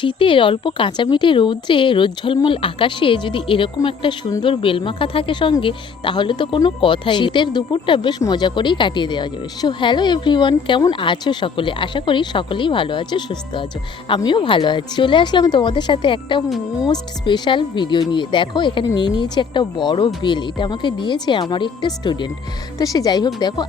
শীতের অল্প কাঁচামিটে রৌদ্রে রোদ ঝলমল আকাশে যদি এরকম একটা সুন্দর বেলমাখা থাকে সঙ্গে, তাহলে তো কোনো কথাই শীতের দুপুরটা বেশ মজা করেই কাটিয়ে দেওয়া যাবে। সো হ্যালো এভরিওয়ান কেমন আছো সকলে? আশা করি সকলেই ভালো আছো, সুস্থ আছো। আমিও ভালো আছি। চলে আসলাম তোমাদের সাথে একটা মোস্ট স্পেশাল ভিডিও নিয়ে। দেখো, এখানে নিয়ে নিয়েছি একটা বড় বেল। এটা আমাকে দিয়েছে আমার একটা স্টুডেন্ট। তো সে যাই হোক, দেখো,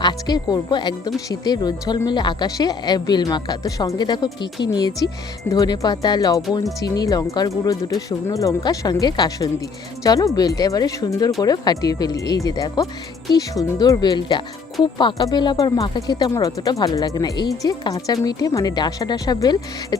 আজকে করব একদম শীতের রোদ ঝলমেলে আকাশে বেলমাখা। তো সঙ্গে দেখো কি কি নিয়েছি। ধনে পাতা লবণ, চিনি, লঙ্কার গুঁড়ো, দুটো শুকনো লঙ্কার সঙ্গে কাসন্দি। চলো বেলটা এবারে সুন্দর করে ফাটিয়ে ফেলি। এই যে দেখো, কি সুন্দর বেলটা। খুব পাকা বেল আবার মাখা খেতে আমার অতটা ভালো লাগে না। এই যে কাঁচা মিঠে মানে ডাসা ডাসা বেল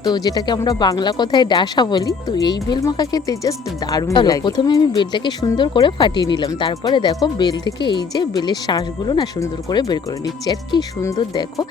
তো যেটাকে আমরা বাংলা কথায় ডাসা বলি তো এই বেল মাখা খেতে জাস্ট দারুণ লাগে। প্রথমে আমি বেলটাকে সুন্দর করে ফাটিয়ে নিলাম। তারপরে দেখো বেল থেকে এই যে বেলের শাঁসগুলো না সুন্দর করে বের করে নিচ্ছি। আর কি সুন্দর দেখো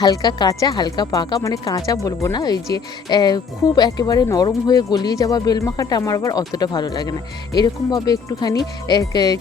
হালকা কাঁচা হালকা পাকা মানে কাঁচা বলব না এই যে খুব একেবারে নরম হয়ে গলিয়ে যাওয়া বেল মাখাটা আমার আবার অতটা ভালো লাগে না। এরকমভাবে একটুখানি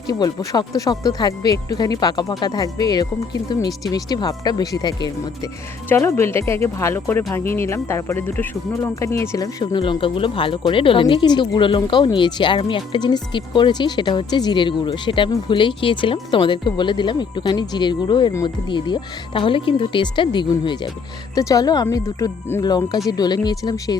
কি বলব শক্ত শক্ত থাকবে একটুখানি পাকা পাকা থাকবে এরকম কিন্তু মিষ্টি মিষ্টি ভাবটা বেশি থাকে এর মধ্যে। চলো বেলটাকে আগে ভালো করে ভাঙিয়ে নিলাম তারপরে দুটো শুকনো লঙ্কা নিয়েছিলাম শুকনো লঙ্কাগুলো ভালো করে ডলে নিয়ে কিন্তু গুঁড়ো লঙ্কাও নিয়েছি আর আমি একটা জিনিস স্কিপ করেছি সেটা হচ্ছে জিরের গুঁড়ো। সেটা আমি ভুলেই খেয়েছিলাম তোমাদেরকে বলে দিলাম একটুখানি জিরের গুঁড়ো এর মধ্যে দিয়ে দিও তাহলে কিন্তু টেস্টটা দ্বিগুণ হয়ে যাবে। তো চলো আমি দুটো লঙ্কা যে ডলে নিয়েছিলাম সেই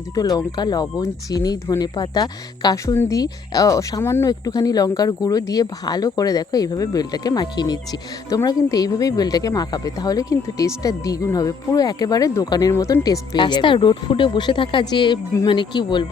দুটো লঙ্কা লবণ চিনি ধনে পাতা কাসুন্দি সামান্য একটুখানি লঙ্কার গুঁড়ো দিয়ে ভালো করে দেখো এইভাবে বেলটাকে মাখিয়ে নিচ্ছি। তোমরা কিন্তু এইভাবেই বেলটাকে মাখাবে তাহলে কিন্তু টেস্টটা দ্বিগুণ হবে। পুরো একেবারে দোকানের মতন টেস্ট পেয়ে যাবে। রাস্তার রোড ফুডে বসে থাকা যে মানে কি বলব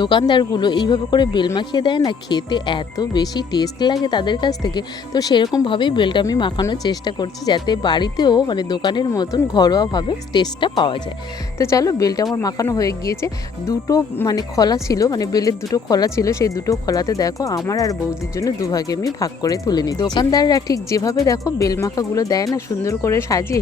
দোকানদারগুলো এইভাবে করে বেল মাখিয়ে দেয় না খেতে এত বেশি টেস্ট লাগে তাদের কাছ থেকে। তো সেরকমভাবেই বেলটা আমি মাখানোর চেষ্টা করছি যাতে বাড়িতেও মানে দোকানের মতন ঘরোয়াভাবে টেস্টটা পাওয়া যায়। তো চলো বেলটা আমার মাখানো হয়ে গিয়েছে। দুটো মানে খলা ছিল মানে বেলের দুটো খলা ছিল সেই দুটো খলাতে দেখো আমার আর বৌদির জন্য দুভাগে আমি ভাগ করে তুলে নিই দোকানদাররা ঠিক যেভাবে দেখো বেল মাখাগুলো দেয় না সুন্দর করে সাজিয়ে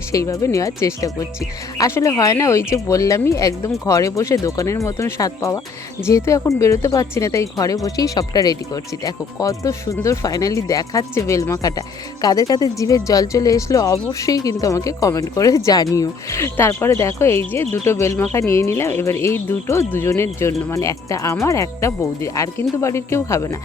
সেইভাবে নেওয়ার চেষ্টা করছি। আসলে হয় না, ওই যে বললামই একদম ঘরে বসে দোকানের মতন স্বাদ পাওয়া। যেহেতু এখন বেরোতে পারছি না, তাই ঘরে বসেই সবটা রেডি করছি। দেখো কত সুন্দর ফাইনালি দেখাচ্ছে বেল মাখাটা কাদের কাদের জিভের জল চলে এসলো, অবশ্যই কিন্তু আমাকে কমেন্ট করে জানিও। তারপরে দেখো এই যে দুটো বেল মাখা নিয়ে নিলাম, এবার এই দুটো দুজনের জন্য। মানে একটা আমার, একটা বৌদির। আর কিন্তু বাড়ির কেউ খাবে না।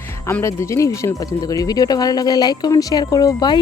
আমরা দুজনেই ভীষণ পছন্দ করি। ভিডিওটা ভালো লাগলে লাইক কমেন্ট শেয়ার করো। বাই